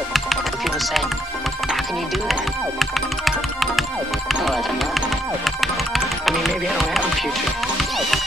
People say, how can you do that? Well, I don't know. I mean, maybe I don't have a future.